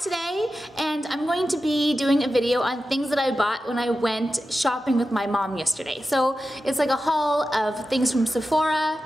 today and I'm going to be doing a video on things that I bought when I went shopping with my mom yesterday. So it's like a haul of things from Sephora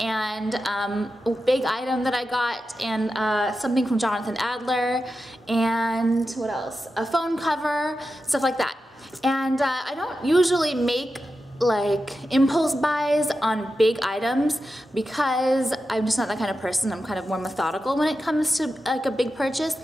and um, a big item that I got and uh, something from Jonathan Adler and what else? A phone cover, stuff like that. And uh, I don't usually make like impulse buys on big items because I'm just not that kind of person. I'm kind of more methodical when it comes to like a big purchase.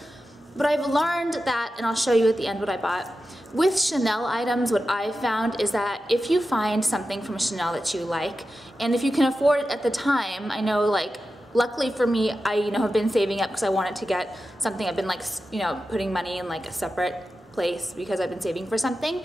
But I've learned that, and I'll show you at the end what I bought. With Chanel items, what I found is that if you find something from Chanel that you like, and if you can afford it at the time, I know like luckily for me, I you know have been saving up because I wanted to get something. I've been like you know putting money in like a separate place because I've been saving for something.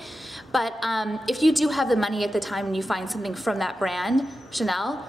But um, if you do have the money at the time and you find something from that brand, Chanel,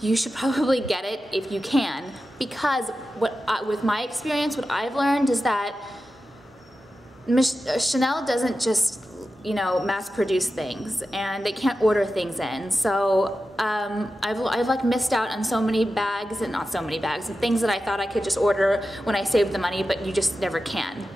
you should probably get it if you can because what I, with my experience, what I've learned is that Chanel doesn't just you know mass produce things and they can't order things in. So um, I've, I've like missed out on so many bags and not so many bags and things that I thought I could just order when I saved the money but you just never can.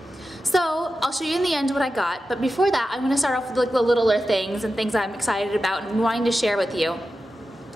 So I'll show you in the end what I got, but before that, I'm gonna start off with like the littler things and things I'm excited about and wanting to share with you.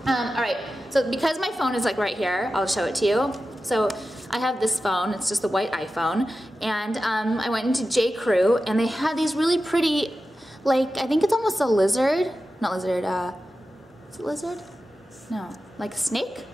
Um, all right, so because my phone is like right here, I'll show it to you. So I have this phone, it's just a white iPhone, and um, I went into J. Crew and they had these really pretty, like, I think it's almost a lizard, not lizard, uh, is it lizard? No, like a snake?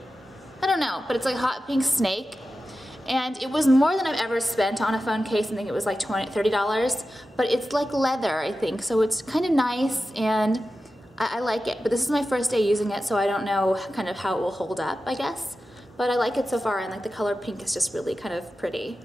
I don't know, but it's like hot pink snake and it was more than I've ever spent on a phone case. I think it was like 20 $30, but it's like leather, I think. So it's kind of nice and I, I, like it. But this is my first day using it, so I don't know kind of how it will hold up, I guess. But I like it so far and like the color pink is just really kind of pretty.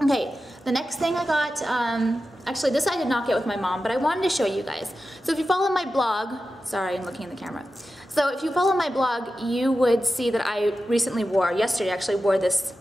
Okay, the next thing I got, um, actually this I did not get with my mom, but I wanted to show you guys. So if you follow my blog, sorry, I'm looking in the camera. So if you follow my blog, you would see that I recently wore, yesterday actually wore this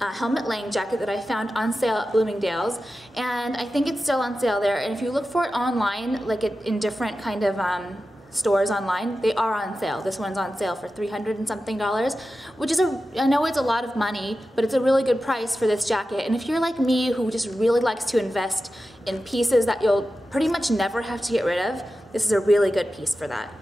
uh, Helmut Lang jacket that I found on sale at Bloomingdale's and I think it's still on sale there. And if you look for it online like it, in different kind of um, stores online they are on sale. This one's on sale for 300 and something dollars which is a I know it's a lot of money but it's a really good price for this jacket. And if you're like me who just really likes to invest in pieces that you'll pretty much never have to get rid of this is a really good piece for that.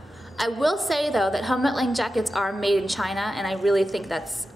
I will say though that Helmut Lang jackets are made in China and I really think that's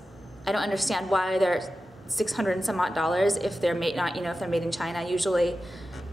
I don't understand why they're 600 and some odd dollars if they're made not you know if they're made in China. Usually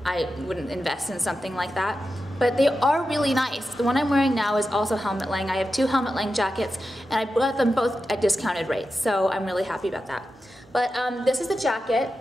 I wouldn't invest in something like that. But they are really nice. The one I'm wearing now is also Helmut Lang I have two Helmut Lang jackets and I bought them both at discounted rates so I'm really happy about that. But um, this is the jacket.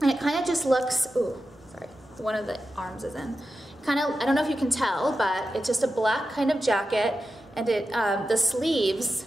And it kind of just looks ooh sorry one of the arms is in. Kind of I don't know if you can tell but it's just a black kind of jacket and it um, the sleeves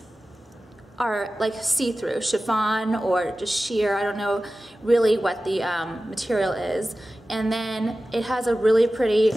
are like see-through, chiffon or just sheer, I don't know really what the um, material is. And then it has a really pretty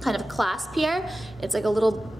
kind of clasp here. It's like a little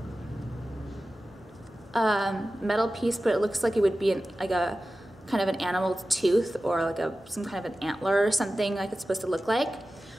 um, metal piece, but it looks like it would be an, like a kind of an animal's tooth or like a some kind of an antler or something like it's supposed to look like.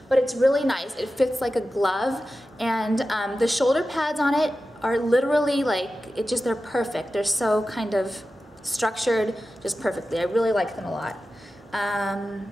But it's really nice. It fits like a glove and um, the shoulder pads on it are literally like, it just, they're perfect. They're so kind of structured just perfectly. I really like them a lot. Um,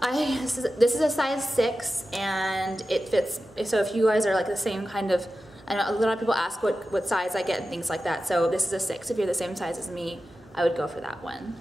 I, this is, this is a size six and it fits, so if you guys are like the same kind of, I know a lot of people ask what, what size I get and things like that, so this is a six. If you're the same size as me, I would go for that one.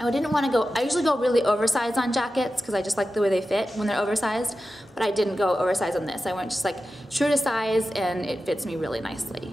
I didn't want to go, I usually go really oversized on jackets because I just like the way they fit when they're oversized, but I didn't go oversized on this. I went just like true to size and it fits me really nicely.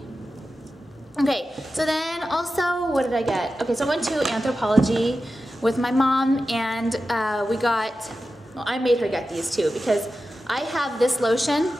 Okay, so then also, what did I get? Okay, so I went to Anthropologie with my mom and uh, we got, well, I made her get these too because I have this lotion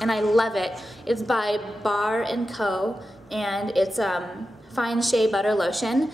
and I love it. It's by Bar & Co. and it's um, Fine Shea Butter Lotion.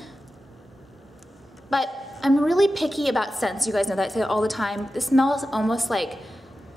But I'm really picky about scents. You guys know that I say all the time. This smells almost like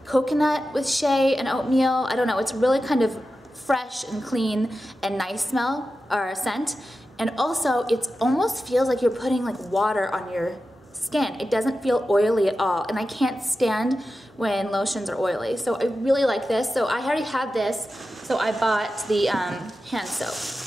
coconut with shea and oatmeal. I don't know. It's really kind of fresh and clean and nice smell or scent. And also, it almost feels like you're putting like water on your skin. It doesn't feel oily at all. And I can't stand when lotions are oily. So I really like this. So I already had this. So I bought the um, hand soap.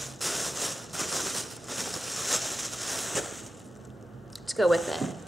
To go with it.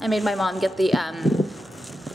I made my mom get the um,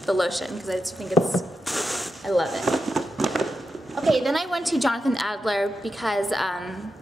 the lotion because I just think it's, I love it. Okay, then I went to Jonathan Adler because um,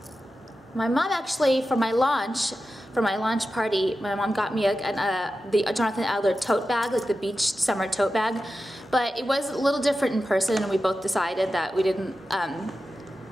my mom actually, for my launch, for my launch party, my mom got me a, a, a, the a Jonathan Adler tote bag, like the beach summer tote bag. But it was a little different in person and we both decided that we didn't um,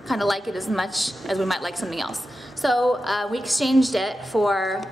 kind of like it as much as we might like something else. So uh, we exchanged it for,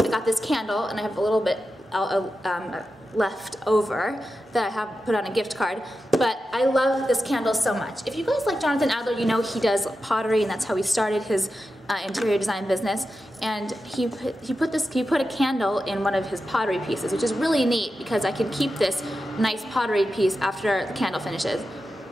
I got this candle and I have a little bit uh, um, left over that I have put on a gift card. But I love this candle so much. If you guys like Jonathan Adler, you know he does pottery and that's how he started his uh, interior design business. And he put, he put this he put a candle in one of his pottery pieces, which is really neat because I can keep this nice pottery piece after the candle finishes.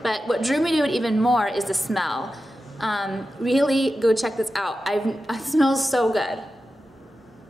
But what drew me to it even more is the smell. Um, really go check this out. I've, it smells so good.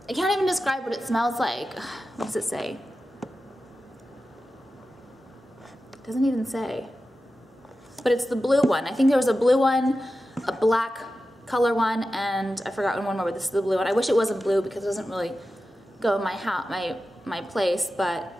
I can't even describe what it smells like. What does it say? It doesn't even say. But it's the blue one. I think there was a blue one, a black color one, and I forgot one more, but this is the blue one. I wish it wasn't blue because it doesn't really go in my house, my, my place, but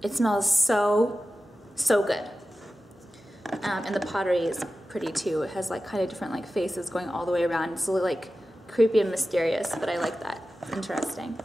it smells so, so good. Um, and the pottery is pretty too. It has like kind of different like faces going all the way around. It's really like creepy and mysterious, but I like that. It's interesting.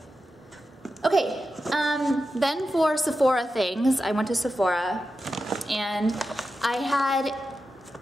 Okay, um, then for Sephora things, I went to Sephora and I had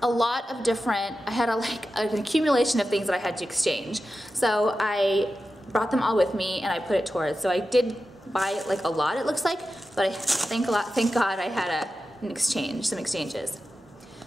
a lot of different, I had a, like an accumulation of things that I had to exchange. So I brought them all with me and I put it towards. So I did buy like a lot it looks like, but I thank a lot, thank God I had a, an exchange, some exchanges.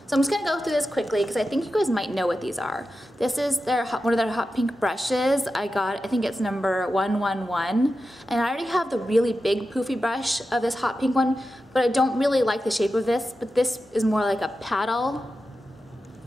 So I'm just gonna go through this quickly because I think you guys might know what these are. This is their one of their hot pink brushes. I got, I think it's number 111. And I already have the really big poofy brush of this hot pink one, but I don't really like the shape of this, but this is more like a paddle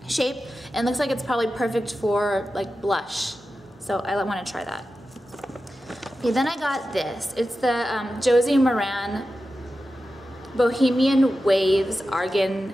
shape and looks like it's probably perfect for like blush. So I wanna try that. Okay, then I got this. It's the um, Josie Maran Bohemian Waves Argan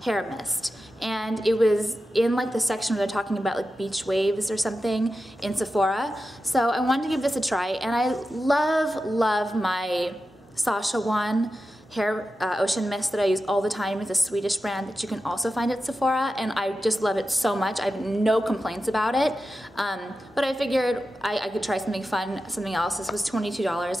hair mist and it was in like the section where they're talking about like beach waves or something in Sephora. So I wanted to give this a try and I love, love my Sachajuan hair uh, ocean mist that I use all the time. It's a Swedish brand that you can also find at Sephora and I just love it so much. I have no complaints about it. Um, but I figured I, I, could try something fun, something else. This was $22.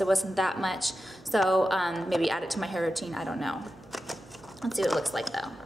It wasn't that much. So um, maybe add it to my hair routine. I don't know. Let's see what it looks like though.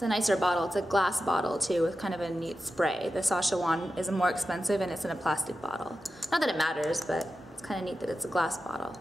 It's a nicer bottle. It's a glass bottle too with kind of a neat spray. The Sachajuan is more expensive and it's in a plastic bottle. Not that it matters, but it's kind of neat that it's a glass bottle.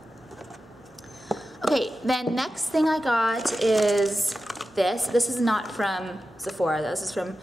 Okay, then next thing I got is this. This is not from Sephora. This is from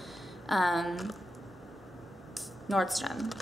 um, Nordstrom.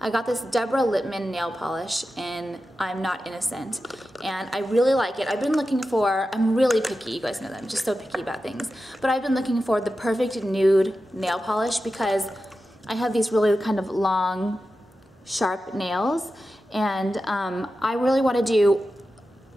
I got this Deborah Lippmann nail polish in I'm Not Innocent and I really like it. I've been looking for, I'm really picky, you guys know that, I'm just so picky about things, but I've been looking for the perfect nude nail polish because I have these really kind of long, sharp nails and um, I really want to do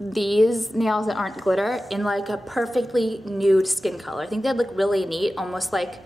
these nails that aren't glitter in like a perfectly nude skin color. I think they'd look really neat, almost like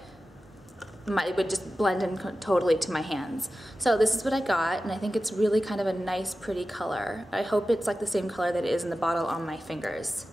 my, it would just blend in totally to my hands. So this is what I got, and I think it's really kind of a nice, pretty color. I hope it's like the same color that it is in the bottle on my fingers.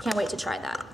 Can't wait to try that.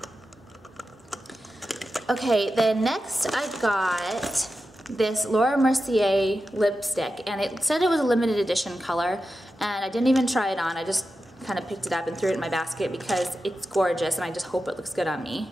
Okay, then next I got this Laura Mercier lipstick, and it said it was a limited edition color, and I didn't even try it on. I just kind of picked it up and threw it in my basket because it's gorgeous, and I just hope it looks good on me.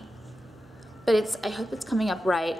But it's, I hope it's coming up right.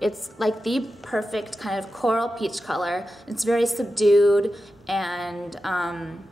It's like the perfect kind of coral peach color. It's very subdued and um,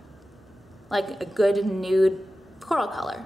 like a good nude coral color.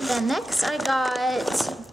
Then next I got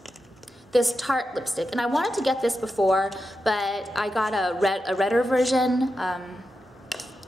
this Tarte lipstick. And I wanted to get this before, but I got a, red, a redder version. Um,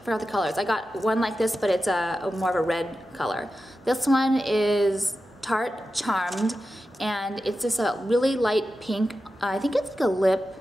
forgot the colors. I got one like this, but it's a, a more of a red color. This one is Tarte Charmed, and it's just a really light pink. Uh, I think it's like a lip,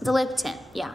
the lip tint, yeah.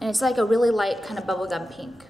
And it's like a really light kind of bubblegum pink.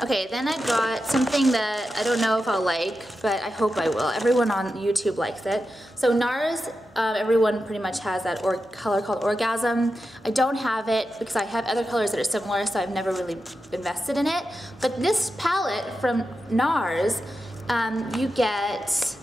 Okay, then I got something that I don't know if I'll like, but I hope I will. Everyone on YouTube likes it. So NARS, um, everyone pretty much has that or color called Orgasm. I don't have it because I have other colors that are similar, so I've never really invested in it. But this palette from NARS, um, you get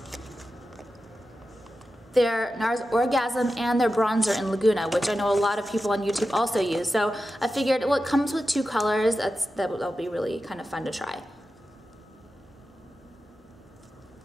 their NARS Orgasm and their bronzer in Laguna, which I know a lot of people on YouTube also use. So I figured, well, it comes with two colors. That's, that, that'll be really kind of fun to try.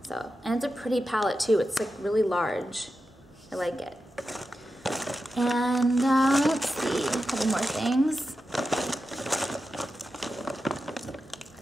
So, and it's a pretty palette too. It's like really large. I like it. And uh, let's see, a couple more things.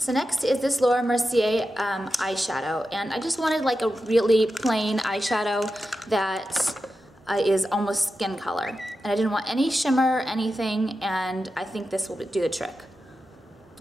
So next is this Laura Mercier um, eyeshadow. And I just wanted like a really plain eyeshadow that uh, is almost skin color. And I didn't want any shimmer or anything, and I think this will do the trick.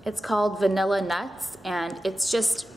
It's called Vanilla Nuts, and it's just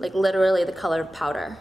like literally the color of powder.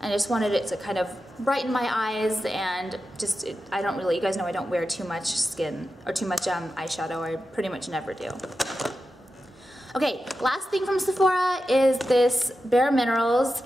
I just wanted it to kind of brighten my eyes and just, it, I don't really, you guys know I don't wear too much skin or too much um, eyeshadow. I pretty much never do. Okay, last thing from Sephora is this Bare Minerals.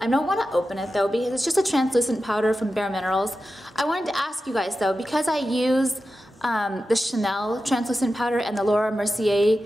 I don't want to open it though because it's just a translucent powder from Bare Minerals. I wanted to ask you guys though, because I use um, the Chanel translucent powder and the Laura Mercier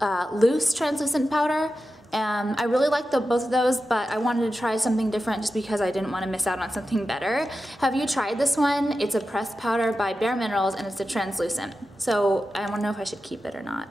uh, loose translucent powder, um, I really liked the, both of those, but I wanted to try something different just because I didn't want to miss out on something better. Have you tried this one? It's a pressed powder by Bare Minerals and it's a translucent. So I want to know if I should keep it or not.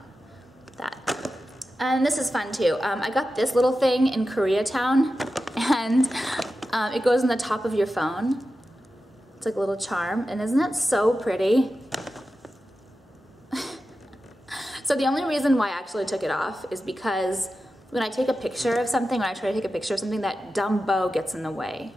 That. And this is fun too. Um, I got this little thing in Koreatown and um, it goes on the top of your phone. It's like a little charm and isn't that so pretty? so the only reason why I actually took it off is because when I take a picture of something, when I try to take a picture of something, that dumb bow gets in the way,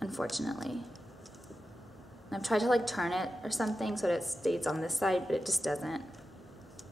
unfortunately. I've tried to like turn it or something so that it stays on this side, but it just doesn't.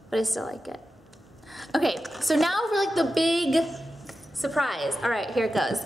But I still like it. Okay, so now for like the big surprise. All right, here it goes.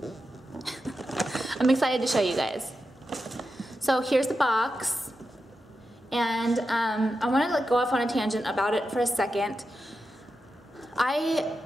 I'm excited to show you guys. So here's the box. And um, I want to like go off on a tangent about it for a second. I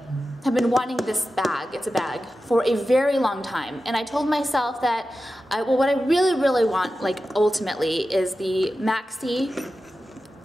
have been wanting this bag, it's a bag, for a very long time. And I told myself that, I, well, what I really, really want, like, ultimately, is the Maxi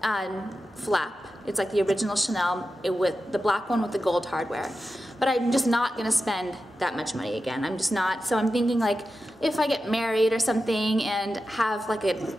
um, flap. It's like the original Chanel with the black one with the gold hardware. But I'm just not gonna spend that much money again. I'm just not, so I'm thinking like, if I get married or something and have like a,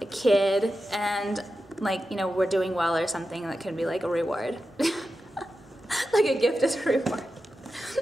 a kid and like, you know, we're doing well or something, that could be like a reward. like a gift as a reward.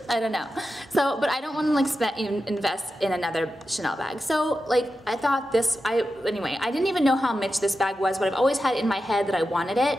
I don't know. So, but I don't want to like spend, invest in another Chanel bag. So, like, I thought this, I, anyway, I didn't even know how much this bag was, but I've always had in my head that I wanted it.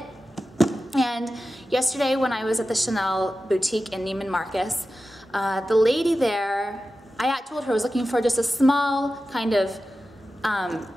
And yesterday when I was at the Chanel boutique in Neiman Marcus, uh, the lady there, I told her I was looking for just a small kind of um,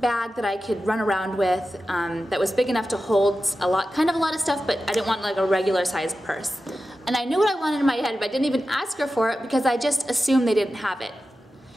bag that I could run around with um, that was big enough to hold a lot, kind of a lot of stuff, but I didn't want like a regular sized purse. And I knew what I wanted in my head, but I didn't even ask her for it because I just assumed they didn't have it.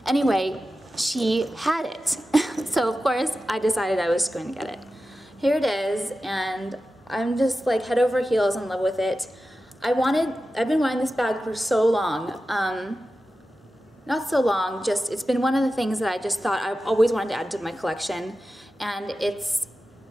Anyway, she had it. so of course, I decided I was going to get it. Here it is, and I'm just like head over heels in love with it. I wanted, I've been wanting this bag for so long. Um, not so long, just it's been one of the things that I just thought I've always wanted to add to my collection and it's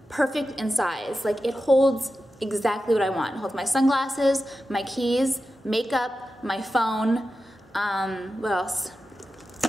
perfect in size. Like it holds exactly what I want. It holds my sunglasses, my keys, makeup, my phone, um, what else?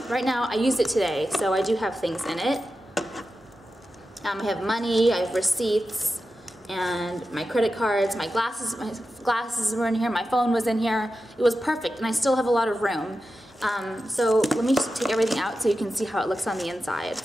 Right now, I used it today, so I do have things in it. Um, I have money, I have receipts, and my credit cards, my glasses, my glasses were in here, my phone was in here. It was perfect, and I still have a lot of room. Um, so let me just take everything out so you can see how it looks on the inside.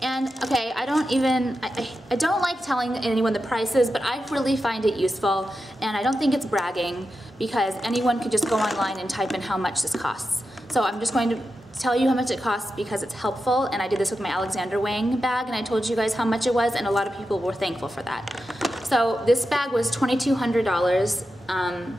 And okay, I don't even, I, I, don't like telling anyone the prices, but I really find it useful, and I don't think it's bragging, because anyone could just go online and type in how much this costs. So I'm just going to tell you how much it costs because it's helpful, and I did this with my Alexander Wang bag, and I told you guys how much it was, and a lot of people were thankful for that. So this bag was $2,200. Um,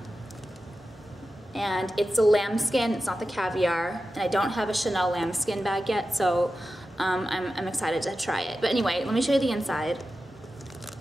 and it's a lambskin, it's not the caviar, and I don't have a Chanel lambskin bag yet, so um, I'm, I'm excited to try it. But anyway, let me show you the inside.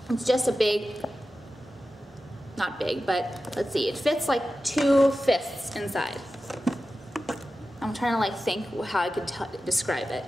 It's just a big, not big, but let's see, it fits like two fists inside. I'm trying to like think how I could describe it.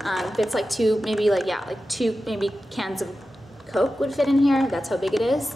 Um, fits like two, maybe like, yeah, like two maybe cans of Coke would fit in here. That's how big it is.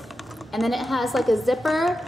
And then it has like a zipper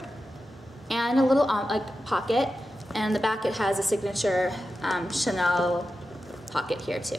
and a little um, like pocket. And the back it has a signature um, Chanel pocket here too.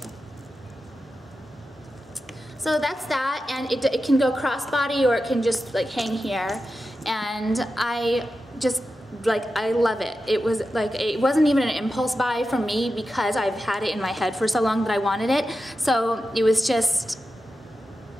So that's that, and it, it can go crossbody or it can just like hang here. And I just like I love it. It was like it wasn't even an impulse buy for me because I've had it in my head for so long that I wanted it. So it was just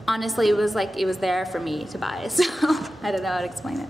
honestly it was like it was there for me to buy. So I don't know how to explain it.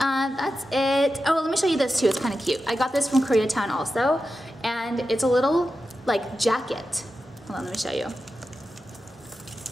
Uh, that's it. Oh, let me show you this too. It's kind of cute. I got this from Koreatown also, and it's a little like jacket. Hold on, let me show you.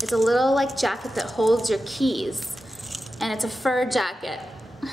It's a little like jacket that holds your keys, and it's a fur jacket.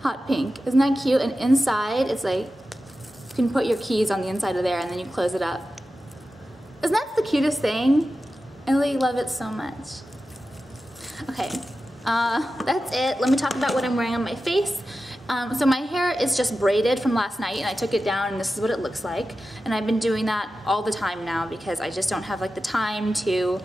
Hot pink. Isn't that cute? And inside, it's like you can put your keys on the inside of there, and then you close it up. Isn't that the cutest thing? I really love it so much. Okay, uh, that's it. Let me talk about what I'm wearing on my face. Um, so my hair is just braided from last night and I took it down and this is what it looks like. And I've been doing that all the time now because I just don't have like the time to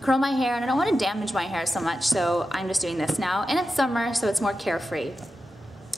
curl my hair and I don't want to damage my hair so much so I'm just doing this now. And it's summer so it's more carefree.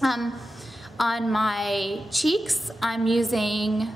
Um, on my cheeks I'm using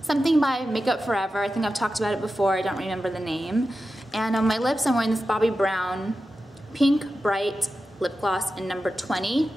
something by Makeup Forever. I think I've talked about it before. I don't remember the name. And on my lips I'm wearing this Bobbi Brown Pink Bright lip gloss in number 20.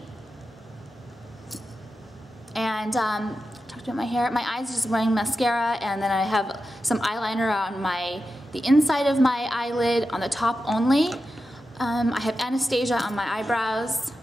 And um, talked about my hair. My eyes just wearing mascara, and then I have some eyeliner on my the inside of my eyelid on the top only. Um, I have Anastasia on my eyebrows.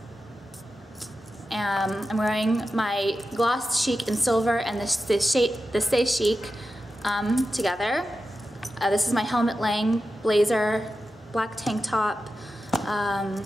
Um, I'm wearing my Gloss Chic in silver and the, the, shade, the Stay Chic um, together. Uh, this is my Helmut Lang blazer, black tank top. Um,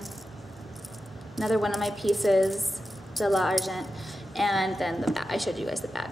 another one of my pieces, De La Argent and then the bag. I showed you guys the bag.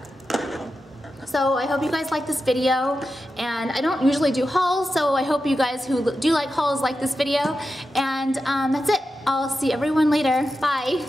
So I hope you guys like this video and I don't usually do hauls so I hope you guys who do like hauls like this video and um, that's it. I'll see everyone later. Bye.